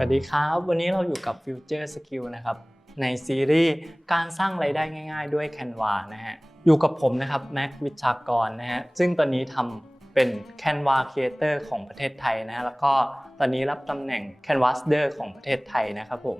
สวัสดีครับ วันนี้เราอยู่กับ Future Skill นะครับ ในซีรีส์การสร้างไรายได้ง่าย ๆ ด้วย Canva นะฮะ อยู่กับผมนะครับแม็กวิชากรนะฮะ ซึ่งตอนนี้ทำเป็น Canva Creator ของประเทศไทยนะฮะ แล้วก็ตอนนี้รับตำแหน่ง Canvaser ของประเทศไทยนะครับผม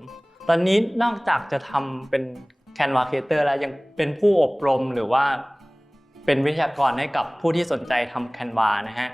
ตอนนี้นอกจากจะทำเป็น Canva Creator แล้วยังเป็นผู้อบรมหรือว่า เป็นวิทยากรให้กับผู้ที่สนใจทำ Canva นะฮะ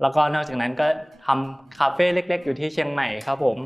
แล้วก็นอกจากนั้นก็ทำคาเฟ่เล็ก ๆ อยู่ที่เชียงใหม่ครับผม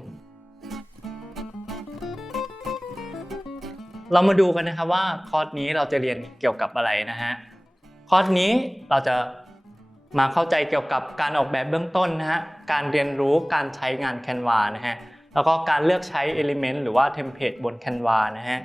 เรามาดูกันนะครับว่าคอร์สนี้เราจะเรียนเกี่ยวกับอะไรนะฮะ คอร์สนี้เราจะมาเข้าใจเกี่ยวกับการออกแบบเบื้องต้นนะฮะ การเรียนรู้การใช้งาน Canva นะฮะ แล้วก็การเลือกใช้ Element หรือว่าเทมเพลตบน Canva นะฮะ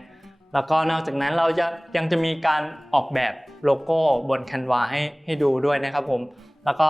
แล้วก็นอกจากนั้นเราจะยังจะมีการออกแบบโลโก้บน Canva ให้ให้ดูด้วยนะครับผม แล้วก็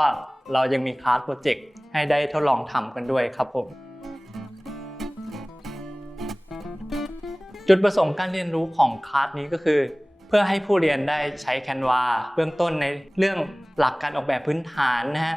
เรายังมีคลาสโปรเจกต์ให้ได้ทดลองทำกันด้วยครับผม จุดประสงค์การเรียนรู้ของคลาสนี้ก็คือ เพื่อให้ผู้เรียนได้ใช้ Canva เบื้องต้นในเรื่องหลักการออกแบบพื้นฐานนะฮะ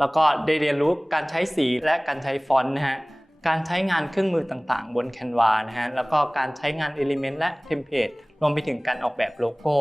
แล้วก็ได้เรียนรู้การใช้สีและการใช้ฟอนต์นะฮะ การใช้งานเครื่องมือต่างๆ บน Canva นะฮะ แล้วก็การใช้งาน Element และเทมเพลตรวมไปถึงการออกแบบโลโก้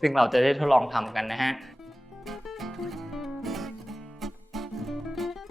ซึ่งเราจะได้ทดลองทำกันนะฮะ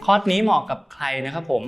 คอร์สนี้เหมาะกับใครนะครับผม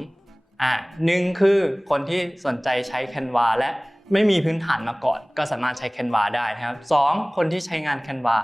อ่าหนึ่งคือคนที่สนใจใช้ Canva และไม่มีพื้นฐานมาก่อน ก็สามารถใช้ Canva ได้นะครับสองคนที่ใช้งาน Canva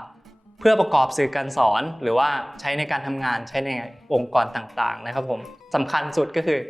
เพื่อประกอบสื่อการสอน หรือว่าใช้ในการทำงานใช้ในองค์กรต่างๆนะครับผมสำคัญสุดก็คือ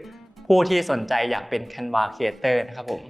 ผู้ที่สนใจอยากเป็น Canva Creator นะครับผม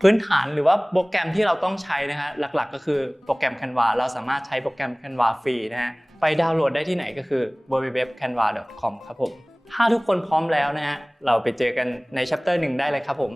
พื้นฐานหรือว่าโปรแกรมที่เราต้องใช้นะฮะหลักๆ ก็คือโปรแกรม Canva เราสามารถใช้โปรแกรม Canva ฟรีนะฮะไปดาวน์โหลดได้ที่ไหนก็คือ www.canva.com ครับผม ถ้าทุกคนพร้อมแล้วนะฮะเราไปเจอกันใน chapter 1ได้เลยครับผม